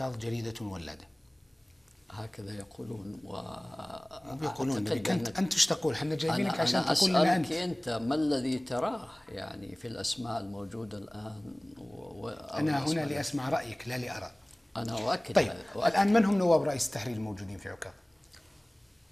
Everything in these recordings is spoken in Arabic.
عكاظ جريدة ولادة هكذا يقولون و يقولون أعتقد انت أنت إيش تقول؟ إحنا جايبينك عشان أنا تقول لنا أنت أنت ما الذي تراه يعني في الأسماء الموجودة الآن و... أنا هنا لأسمع رأيك لا لارى أنا أؤكد طيب أؤكد. الآن من هم نواب رئيس التحرير الموجودين في عكاظ؟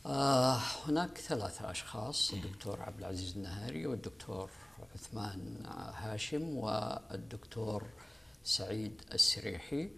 آه هناك ثلاثة أشخاص الدكتور عبد العزيز النهاري والدكتور عثمان هاشم والدكتور سعيد السريحي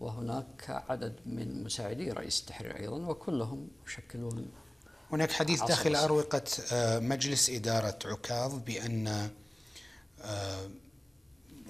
وهناك عدد من مساعدي رئيس التحرير أيضا وكلهم يشكلون هناك حديث داخل. أروقة آه، مجلس إدارة عكاظ بأن آه،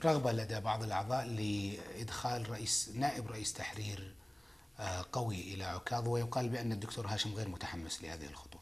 رغبة لدى بعض الأعضاء لإدخال رئيس نائب رئيس تحرير آه، قوي إلى عكاظ ويقال بأن الدكتور هاشم غير متحمس لهذه الخطوة.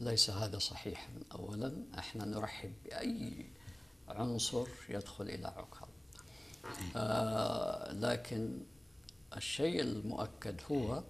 ليس هذا صحيحا. اولا إحنا نرحب بأي عنصر يدخل إلى عكاظ. آه لكن الشيء المؤكد هو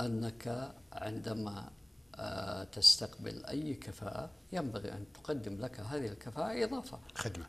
أنك عندما آه تستقبل أي كفاءة ينبغي أن تقدم لك هذه الكفاءة إضافة. خدمة.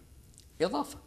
إضافة.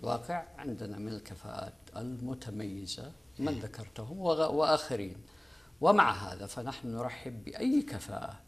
الواقع عندنا من الكفاءات المتميزة من ذكرتهم وآخرين. ومع هذا فنحن نرحب بأي كفاءة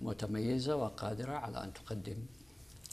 متميزة وقادرة على أن تقدم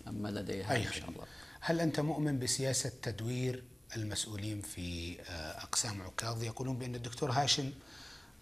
ما لديها أي إن شاء الله. هل أنت مؤمن بسياسة تدوير المسؤولين في آه، أقسام عكاظ؟ يقولون بأن الدكتور هاشم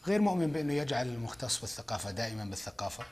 غير مؤمن بأنه يجعل المختص بالثقافة دائما بالثقافة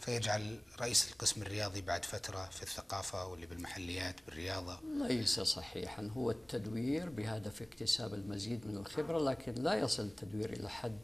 فيجعل رئيس القسم الرياضي بعد فترة في الثقافة واللي بالمحليات بالرياضة. ليس صحيحا. هو التدوير بهدف اكتساب المزيد من الخبرة لكن لا يصل التدوير إلى حد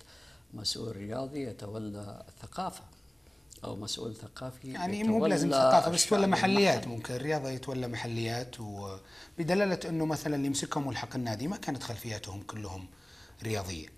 مسؤول رياضي يتولى الثقافة. أو مسؤول ثقافي يعني مو بلازم ثقافة بس يتولى محليات. ممكن. الرياضة يتولى محليات وبدلالة أنه مثلا اللي يمسكهم ملحق النادي ما كانت خلفياتهم كلهم رياضية.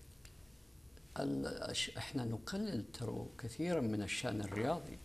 ال- الش- إحنا نقلل ترى كثيرا من الشأن الرياضي.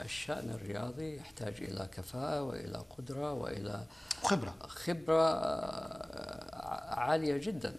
الشأن الرياضي يحتاج إلى كفاءة وإلى قدرة وإلى وخبرة. خبرة آه، عالية جدا.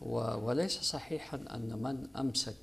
وليس صحيحا أن من أمسك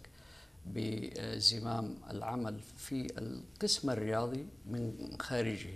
بزمام العمل في القسم الرياضي من خارجه.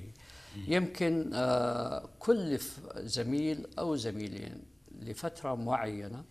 يمكن آه، كلف زميل أو زميلين لفترة معينة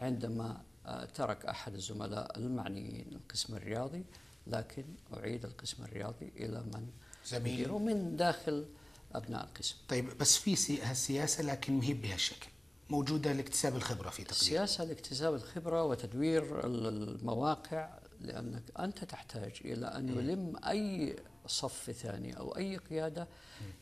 عندما آه، ترك أحد الزملاء المعنيين القسم الرياضي لكن أعيد القسم الرياضي إلى من زميل. من داخل أبناء القسم. طيب بس في سي- هالسياسة لكن ما هي بهالشكل موجودة لاكتساب الخبرة في تقدير. السياسة لاكتساب الخبرة وتدوير ال- المواقع لأنك أنت تحتاج إلى أن يلم أي صف ثاني أو أي قيادة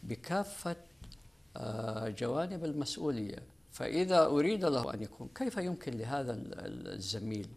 بكافة آه، جوانب المسؤولية. فإذا أريد له أن يكون كيف يمكن لهذا ال- ال- الزميل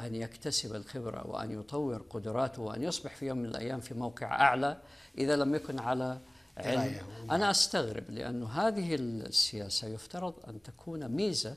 أن يكتسب الخبرة وأن يطور قدراته وأن يصبح في يوم من الأيام في موقع أعلى؟ إذا لم يكن على علم دراية أنا أستغرب لأن هذه السياسة يفترض أن تكون ميزة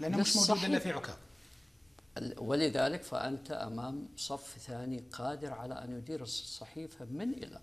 لأنها مش موجودة. إلا في عكاظ. ولذلك فأنت أمام صف ثاني قادر على أن يدير الصحيفة من إلى.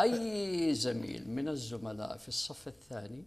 أي زميل من الزملاء في الصف الثاني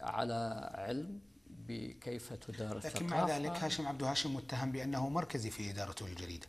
على علم بكيف تدار لكن الثقافة مع ذلك هاشم عبد هاشم متهم بأنه مركزي في إدارته الجريدة.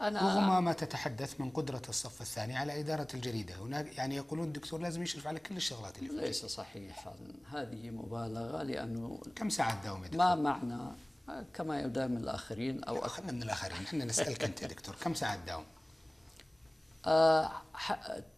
أنا رغم ما تتحدث من قدرة الصف الثاني على إدارة الجريدة. هناك يعني يقولون الدكتور لازم يشرف على كل الشغلات اللي فيه ليس صحيحا. هذه مبالغة لأنه كم ساعة تداوم؟ ما معنى؟ كما يدام الآخرين أو أكثر خلنا من الآخرين. إحنا نسألك أنت يا دكتور كم ساعة تداوم؟ آه،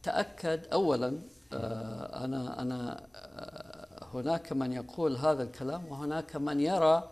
تأكد أولا آه، أنا أنا آه، هناك من يقول هذا الكلام وهناك من يرى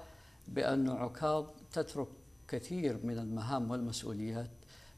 بأن عكاظ تترك كثير من المهام والمسؤوليات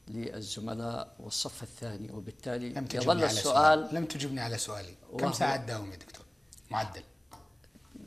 للزملاء والصف الثاني وبالتالي لم تجبني يظل على السؤال سؤال لم تجبني على سؤالي. كم ساعة تداوم يا دكتور؟ معدل.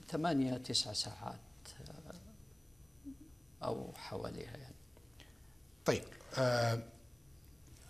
ثمانية تسع ساعات آه، أو حواليها يعني. طيب آه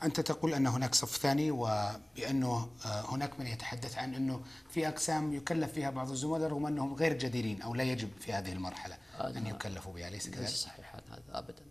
أنت تقول أن هناك صف ثاني وبأنه آه هناك من يتحدث عن أنه في أقسام يكلف فيها بعض الزملاء رغم أنهم غير جديرين أو لا يجب في هذه المرحلة أن أنا- يكلفوا بها أليس ليس كذلك؟ صحيحا هذا أبدا.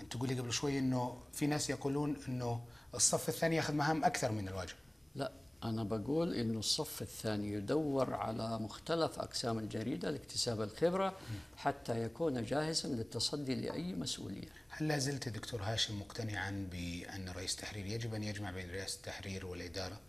أنت تقولي قبل شوي أنه في ناس يقولون أنه الصف الثاني يأخذ مهام أكثر من الواجب. لا. أنا بقول إنه الصف الثاني يدور على مختلف أقسام الجريدة لاكتساب الخبرة حتى يكون جاهزا للتصدي لأي مسؤولية هل لا زلت دكتور هاشم مقتنعا بأن رئيس التحرير يجب أن يجمع بين رئاسة التحرير والإدارة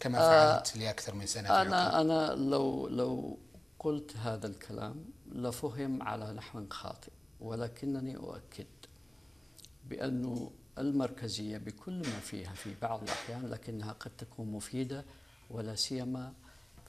كما فعلت لأكثر من سنة؟ أنا أنا لو لو قلت هذا الكلام لفهم على نحو خاطئ ولكنني أؤكد بأن المركزية بكل ما فيها في بعض الأحيان لكنها قد تكون مفيدة ولا سيما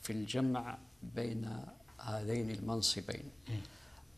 في الجمع بين هذين المنصبين.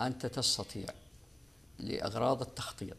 أنت تستطيع لأغراض التخطيط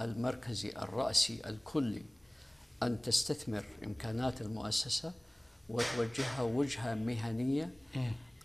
المركزي الرأسي الكلي أن تستثمر إمكانات المؤسسة وتوجهها وجهة مهنية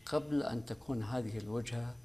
قبل أن تكون هذه الوجهة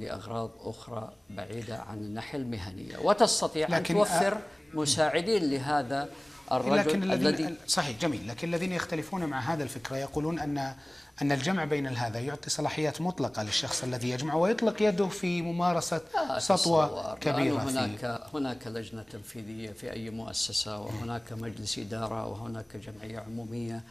لأغراض أخرى بعيدة عن الناحية المهنية. وتستطيع أن توفر مساعدين لهذا الرجل لكن الذي صحيح جميل. لكن الذين يختلفون مع هذا الفكرة يقولون أن أن الجمع بين هذا يعطي صلاحيات مطلقة للشخص الذي يجمع ويطلق يده في ممارسة سطوة كبيرة هناك في هناك لجنة تنفيذية في أي مؤسسة وهناك مجلس إدارة وهناك جمعية عمومية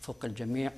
فوق الجميع.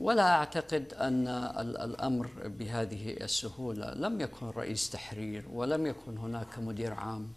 ولا أعتقد أن الأمر بهذه السهولة لم يكن رئيس تحرير ولم يكن هناك مدير عام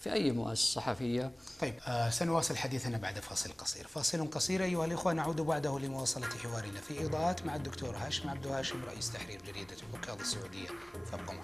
في أي مؤسسة صحفية. طيب آه سنواصل حديثنا بعد فاصل قصير. فاصل قصير أيها الإخوة نعود بعده لمواصلة حوارنا في إضاءات مع الدكتور هاشم عبد هاشم رئيس تحرير جريدة الوكالة السعودية. فابقوا